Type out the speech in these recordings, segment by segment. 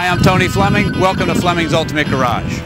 Hi, I'm Tony Fleming. Welcome to Fleming's Ultimate Garage.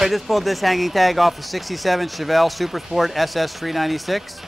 I just pulled this hanging tag off a 67 Chevelle Supersport SS 396.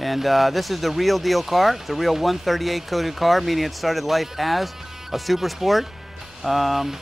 And uh, this is the real deal car. It's a real 138 coded car, meaning it started life as a Supersport. Um,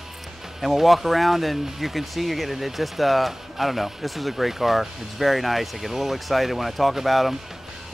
and we'll walk around and you can see you're getting it just, uh, I don't know, this is a great car. It's very nice. I get a little excited when I talk about them.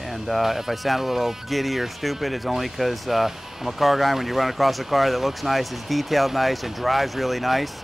And uh, if I sound a little giddy or stupid, it's only because uh, I'm a car guy. When you run across a car that looks nice, is detailed nice, and drives really nice,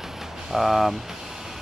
um,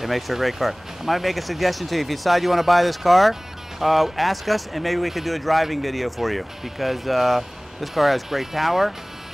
it makes for a great car. I might make a suggestion to you. If you decide you want to buy this car, uh, ask us and maybe we could do a driving video for you because uh, this car has great power,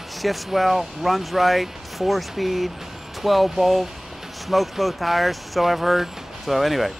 shifts well, runs right, four speed, 12 bolt, smokes both tires, so I've heard. So anyway,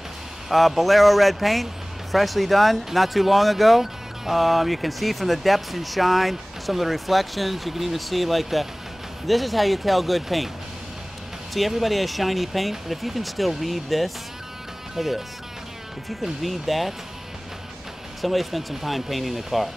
uh, Bolero red paint, freshly done, not too long ago. Um, you can see from the depths and shine some of the reflections. You can even see like the, this is how you tell good paint. See, everybody has shiny paint, but if you can still read this, look at this. If you can read that, somebody spent some time painting the car.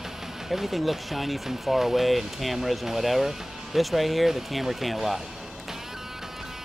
Everything looks shiny from far away and cameras and whatever. This right here, the camera can't lie.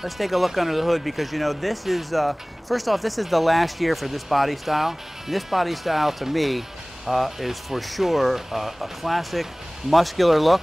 Let's take a look under the hood because you know this is, uh, first off, this is the last year for this body style. And this body style to me uh, is for sure uh, a classic muscular look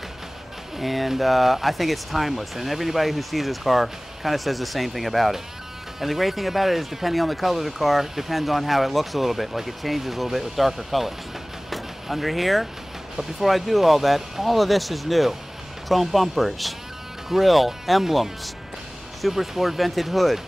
and uh, I think it's timeless and everybody who sees this car kind of says the same thing about it. And the great thing about it is depending on the color of the car, depends on how it looks a little bit, like it changes a little bit with darker colors. Under here, but before I do all that, all of this is new. Chrome bumpers, grill, emblems, super sport vented hood.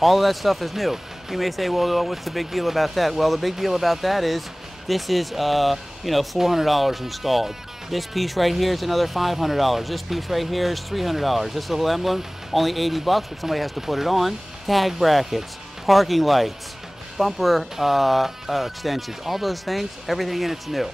All of that stuff is new. You may say, well, what's the big deal about that? Well, the big deal about that is this is, uh, you know, $400 installed. This piece right here is another $500. This piece right here is $300. This little emblem, only 80 bucks, but somebody has to put it on. Tag brackets, parking lights, bumper uh, uh, extensions, all those things, everything in it's new.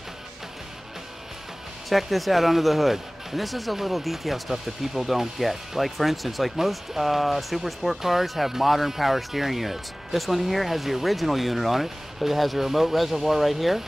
Check this out under the hood. And this is a little detail stuff that people don't get. Like for instance, like most uh, super sport cars have modern power steering units. This one here has the original unit on it, but it has a remote reservoir right here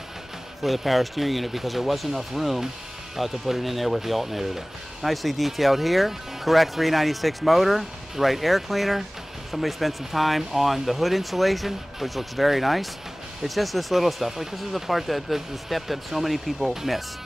for the power steering unit because there wasn't enough room uh, to put it in there with the alternator there. Nicely detailed here. Correct 396 motor, the right air cleaner. Somebody spent some time on the hood insulation, which looks very nice. It's just this little stuff. Like this is the part that, the, the step that so many people miss.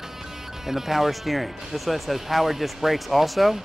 And the power steering. This one says power disc brakes also.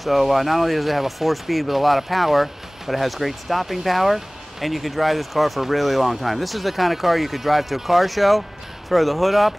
So uh, not only does it have a four speed with a lot of power, but it has great stopping power and you can drive this car for a really long time. This is the kind of car you could drive to a car show, throw the hood up,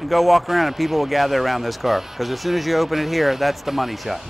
and go walk around and people will gather around this car. Because as soon as you open it here, that's the money shot.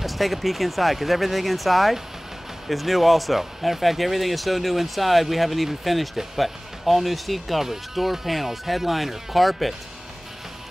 Let's take a peek inside, because everything inside is new also. Matter of fact, everything is so new inside, we haven't even finished it. But all new seat covers, door panels, headliner, carpet,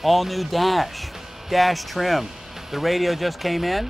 all new dash, dash trim. The radio just came in,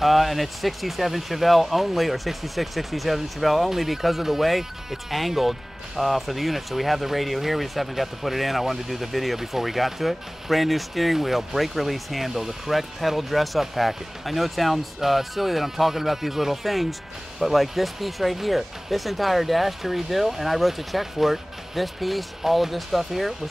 uh, and it's 67 Chevelle only, or 66, 67 Chevelle only because of the way it's angled uh, for the unit. So we have the radio here, we just haven't got to put it in. I wanted to do the video before we got to it. Brand new steering wheel, brake release handle, the correct pedal dress up package. I know it sounds uh, silly that I'm talking about these little things, but like this piece right here, this entire dash to redo, and I wrote the check for it, this piece, all of this stuff here was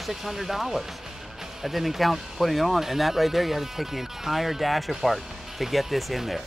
$600. That didn't count putting it on, and that right there, you had to take the entire dash apart to get this in there.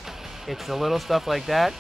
It's the little stuff like that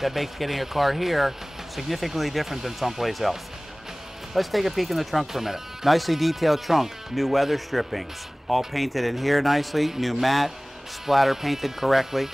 that makes getting a car here significantly different than someplace else. Let's take a peek in the trunk for a minute. Nicely detailed trunk, new weather strippings, all painted in here nicely, new mat, splatter painted correctly,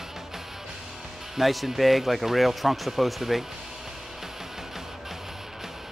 nice and big like a real trunk's supposed to be.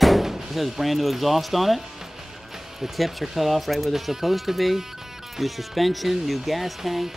This has brand new exhaust on it. The tips are cut off right where they're supposed to be. New suspension, new gas tank,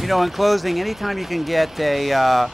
You know, in closing, anytime you can get a, uh,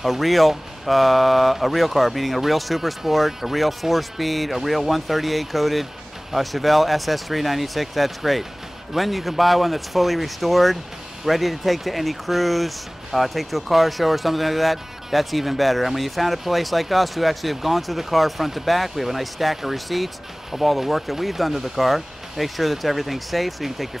a real uh, a real car, meaning a real Super Sport, a real four-speed, a real 138 coded uh, Chevelle SS396, that's great. When you can buy one that's fully restored, ready to take to any cruise, uh, take to a car show or something like that, that's even better. And when you found a place like us who actually have gone through the car front to back, we have a nice stack of receipts of all the work that we've done to the car, make sure that everything's safe so you can take your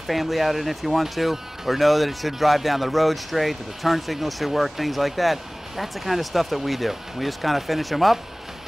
family out in if you want to, or know that it should drive down the road straight, that the turn signal should work, things like that. That's the kind of stuff that we do. We just kind of finish them up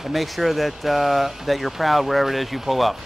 and make sure that, uh, that you're proud wherever it is you pull up.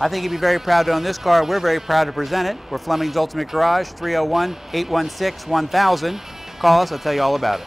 I think he'd be very proud to own this car. We're very proud to present it. We're Fleming's Ultimate Garage, 301 816 1000. Call us, I'll tell you all about it.